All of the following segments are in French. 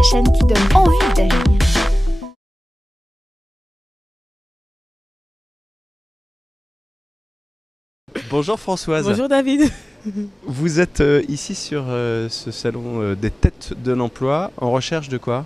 la chaîne qui donne envie d'agir. Bonjour Françoise. Bonjour David. Vous êtes euh, ici sur euh, ce salon euh, des têtes de l'emploi en recherche de quoi?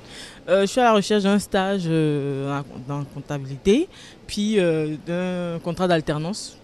Euh, je suis à la recherche d'un stage euh, en- dans comptabilité, puis euh, d'un contrat d'alternance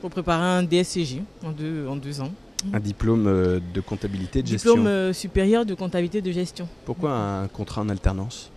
pour préparer un DSCG en deux, en deux ans. Un diplôme euh, de comptabilité de gestion. Diplôme euh, supérieur de comptabilité de gestion. Pourquoi un contrat en alternance?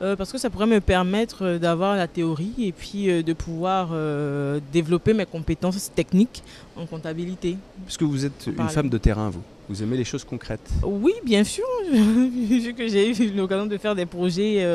Euh, parce que ça pourrait me permettre d'avoir la théorie et puis euh, de pouvoir euh, développer mes compétences techniques en comptabilité. Parce que vous êtes une femme de terrain, vous. Vous aimez les choses concrètes. Oui, bien sûr. Vu que j'ai eu l'occasion de faire des projets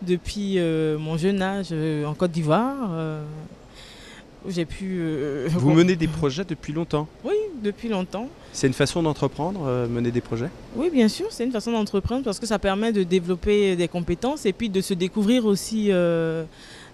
depuis mon jeune âge en Côte d'Ivoire, j'ai pu. Vous menez des projets depuis longtemps. Oui, depuis longtemps. C'est une façon d'entreprendre, euh, mener des projets? Oui, bien sûr, c'est une façon d'entreprendre parce que ça permet de développer des compétences et puis de se découvrir aussi euh,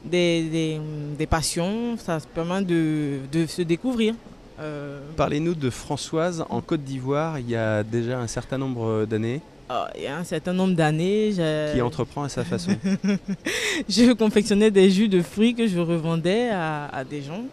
des, des- des passions. Ça permet de, de se découvrir. Euh, Parlez-nous de Françoise en Côte d'Ivoire il y a déjà un certain nombre d'années ah, il y a un certain nombre d'années, qui entreprend à sa façon. je confectionnais des jus de fruits que je revendais à, à des gens.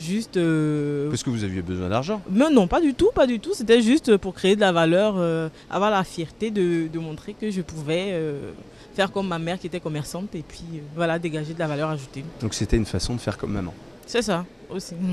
Juste. euh, Parce que vous aviez besoin d'argent. Mais non, pas du tout, pas du tout. C'était juste pour créer de la valeur, euh, avoir la fierté de, de montrer que je pouvais euh, faire comme ma mère qui était commerçante et puis voilà, dégager de la valeur ajoutée. Donc c'était une façon de faire comme maman. C'est ça aussi.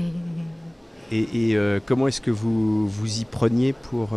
Et, et, comment est-ce que vous vous y preniez pour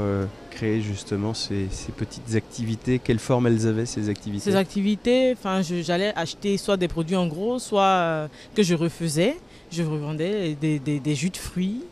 créer justement ces, ces petites activités? Quelle forme elles avaient ces activités? Ces activités, enfin, j'allais acheter soit des produits en gros, soit euh, que je refaisais. Je revendais des, des- des jus de fruits,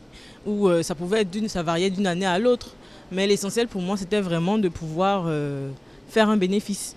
ou euh, ça pouvait être d'une, ça variait d'une année à l'autre. Mais l'essentiel pour moi, c'était vraiment de pouvoir euh, faire un bénéfice.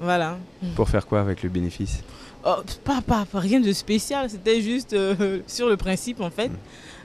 Voilà. Pour faire quoi avec le bénéfice? Oh, pas, pas, pas rien de spécial, c'était juste euh, sur le principe en fait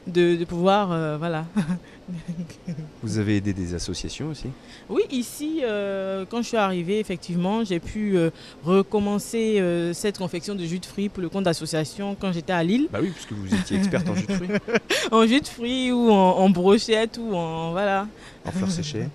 de, de pouvoir, euh, voilà. Vous avez aidé des associations aussi? Oui, ici, euh, quand je suis arrivée, effectivement, j'ai pu euh, recommencer euh, cette confection de jus de fruits pour le compte d'association quand j'étais à Lille. Bah oui, puisque vous étiez experte en jus de fruits, En jus de fruits ou en, en brochette ou en, voilà, en fleurs séchées.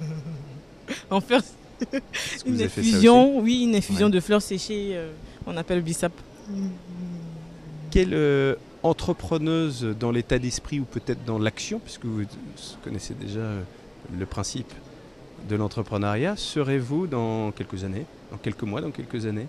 en fleurs, une infusion, oui, une infusion Ouais. de fleurs séchées, euh, on appelle bissap. Quelle euh, entrepreneuse dans l'état d'esprit ou peut-être dans l'action, puisque vous connaissez déjà euh, le principe de l'entrepreneuriat, serez-vous dans quelques années Dans quelques mois, dans quelques années?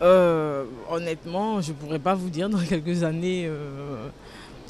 Euh, honnêtement, je pourrais pas vous dire dans quelques années. euh,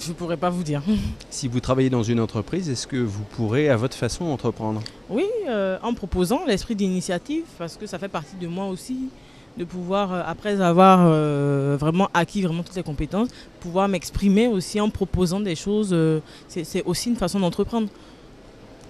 je pourrais pas vous dire. Si vous travaillez dans une entreprise, est-ce que vous pourrez à votre façon entreprendre? Oui, euh, en proposant l'esprit d'initiative, parce que ça fait partie de moi aussi, de pouvoir, euh, après avoir euh, vraiment acquis vraiment toutes les compétences, pouvoir m'exprimer aussi en proposant des choses. euh, c'est aussi une façon d'entreprendre.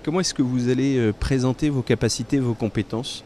Comment est-ce que vous allez présenter vos capacités, vos compétences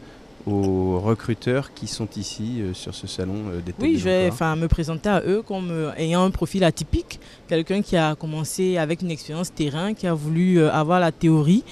aux recruteurs qui sont ici euh, sur ce salon euh, des Oui, je vais me présenter à eux comme euh, ayant un profil atypique, quelqu'un qui a commencé avec une expérience terrain, qui a voulu avoir la théorie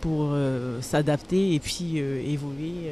pour s'adapter et puis évoluer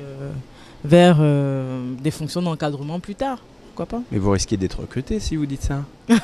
vers euh, des fonctions d'encadrement plus tard. Pourquoi pas Mais vous risquez d'être recruté si vous dites ça.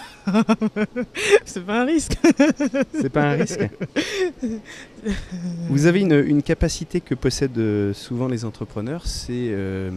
C'est pas un risque. C'est pas un risque. Vous avez une, une capacité que possèdent euh, souvent les entrepreneurs, c'est euh,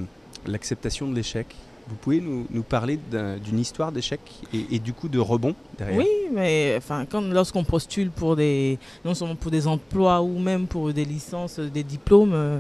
l'acceptation de l'échec. Vous pouvez nous, nous parler d'un- d'une histoire d'échec et, et du coup de rebond derrière? Oui, mais enfin, quand, lorsqu'on postule pour des, non seulement pour des emplois ou même pour des licences, des diplômes, euh,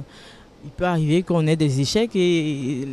il peut arriver qu'on ait des échecs et,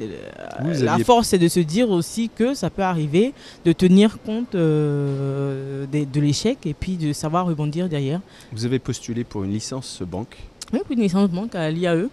Vous la aviez- force c'est de se dire aussi que ça peut arriver de tenir compte euh, de l'échec et puis de savoir rebondir derrière. Vous avez postulé pour une licence banque. Oui, pour une licence banque à l'IAE,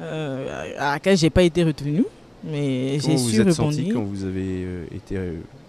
euh, à laquelle j'ai pas été retenue, mais j'ai vous su êtes senti rebondir. quand vous avez euh, été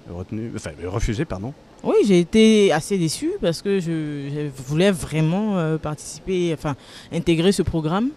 retenu, enfin refusé, pardon Oui, j'ai été assez déçue parce que je, je voulais vraiment participer, enfin intégrer ce programme.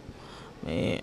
Mais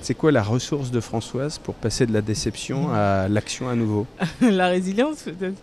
C'est quoi la ressource de Françoise pour passer de la déception à l'action à nouveau la résilience, peut-être.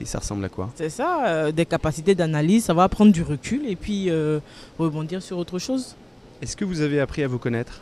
Et ça ressemble à quoi? C'est ça, euh, des capacités d'analyse, savoir prendre du recul et puis euh, rebondir sur autre chose. Est-ce que vous avez appris à vous connaître?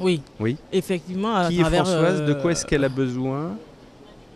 Oui. Oui. Effectivement, à Qui est Françoise? De euh, quoi est-ce qu'elle a besoin?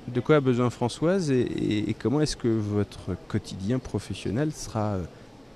De quoi a besoin Françoise et, et- et comment est-ce que votre quotidien professionnel sera euh,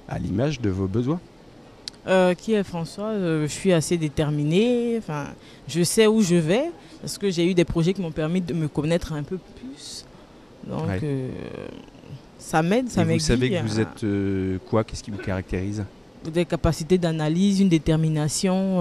à l'image de vos besoins? Euh, qui est François Euh, Je suis assez déterminée. Enfin, je sais où je vais parce que j'ai eu des projets qui m'ont permis de me connaître un peu plus. Donc, Ouais. euh, ça m'aide, ça Et vous m'aiguille. savez que vous à- êtes euh, quoi? Qu'est-ce qui vous caractérise? Des capacités d'analyse, une détermination.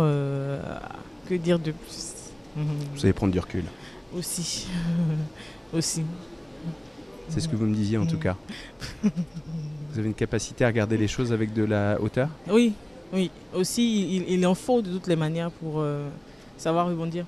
que dire de plus? Vous savez prendre du recul. Aussi. Aussi. C'est ce que vous me disiez en tout cas. Vous avez une capacité à regarder les choses avec de la hauteur? Oui, oui. Aussi, il, il en faut de toutes les manières pour euh, savoir rebondir.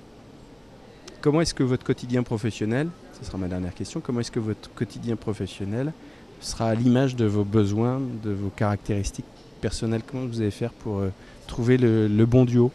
Comment est-ce que votre quotidien professionnel, ce sera ma dernière question, comment est-ce que votre quotidien professionnel sera à l'image de vos besoins, de vos caractéristiques personnelles? Comment vous allez faire pour euh, trouver le, le bon duo?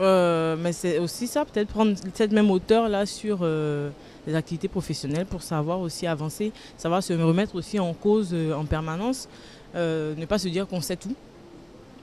Euh, mais c'est aussi ça, peut-être prendre cette même hauteur là sur euh, les activités professionnelles pour savoir aussi avancer, savoir se remettre aussi en cause euh, en permanence, ne pas se dire qu'on sait tout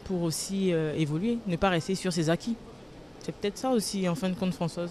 pour aussi euh, évoluer, ne pas rester sur ses acquis. C'est peut-être ça aussi en fin de compte Françoise.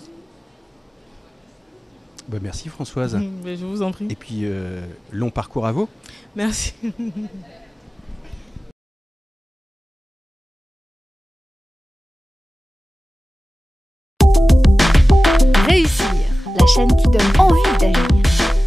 Bah, Merci Françoise. Mais je vous en prie. Et puis, euh, long parcours à vous. Merci. Réussir, la chaîne qui donne envie d'agir.